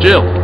Jill,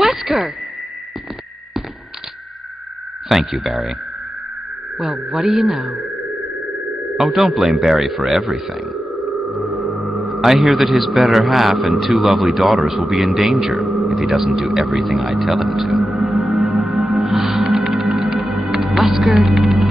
Wesker! Thank you, Barry. Well, what do you know? Oh, don't blame Barry for everything. I hear that his better half and two lovely daughters will be in danger if he doesn't do everything I tell him to. Wesker,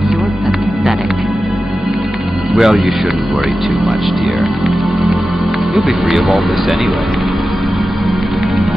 you're pathetic. Well, you shouldn't worry too much, dear. You'll be free of all this anyway.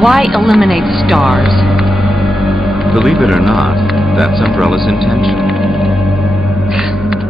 Why eliminate S.T.A.R.S.? Believe it or not, that's Umbrella's intention.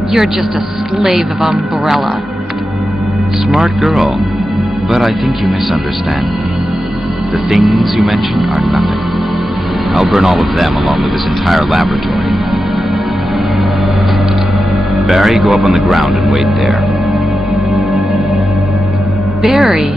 You're just a slave of Umbrella. Smart girl, but I think you misunderstand me. The things you mention are nothing. I'll burn all of them along with this entire laboratory. Barry, go up on the ground and wait there. Barry,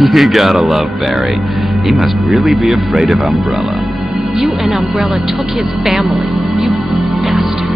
you gotta love Barry. He must really be afraid of Umbrella. you and Umbrella took his family. You bastard.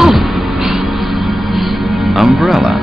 Oh! Umbrella?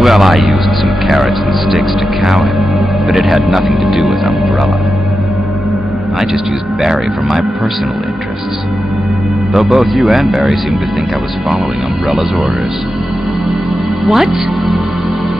Well, I used some carrots and sticks to cow him, but it had nothing to do with Umbrella. I just used Barry for my personal interests. Though both you and Barry seem to think I was following Umbrella's orders. What?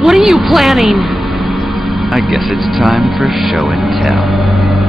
What are you planning? I guess it's time for show and tell.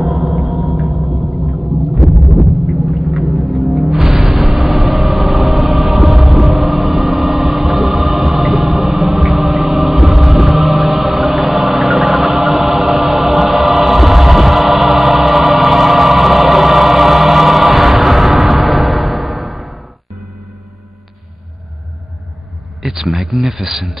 It's magnificent.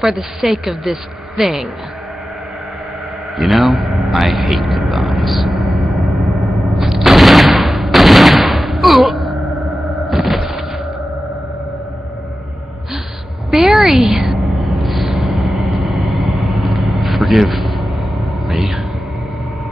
For the sake of this thing. You know, I hate goodbyes. Barry! Forgive me.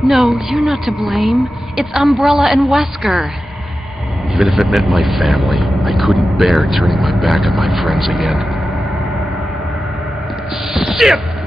No, you're not to blame. It's Umbrella and Wesker. Even if it meant my family, I couldn't bear turning my back on my friends again. Shit!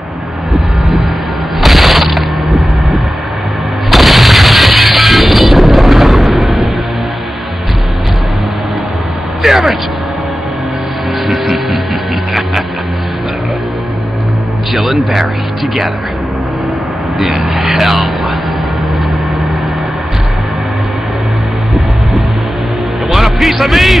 Of me?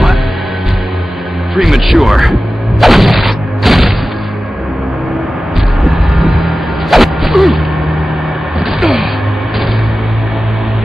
What? Premature.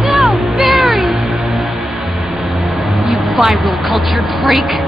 No, Barry! You viral cultured freak!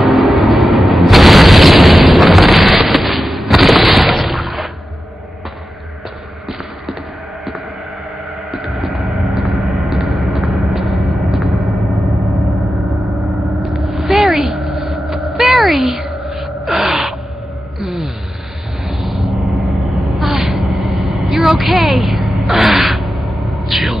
uh, you're okay. Uh, Jill,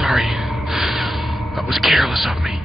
sorry. That was careless of me.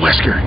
Wesker.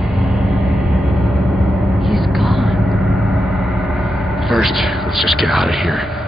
He's gone. First, let's just get out of here.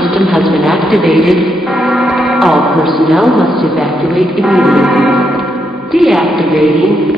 system has been activated. All personnel must evacuate immediately. Deactivating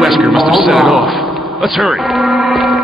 Wesker must have set it off. Let's hurry.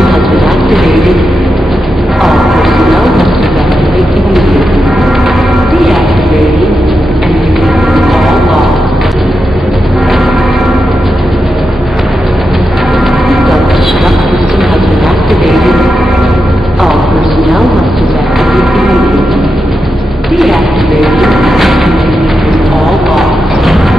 University of Pennsylvania.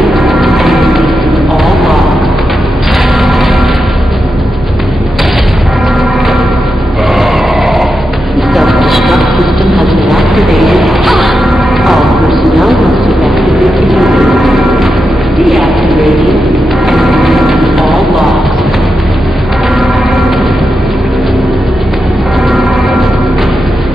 Thank you.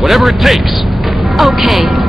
Whatever it takes. Okay.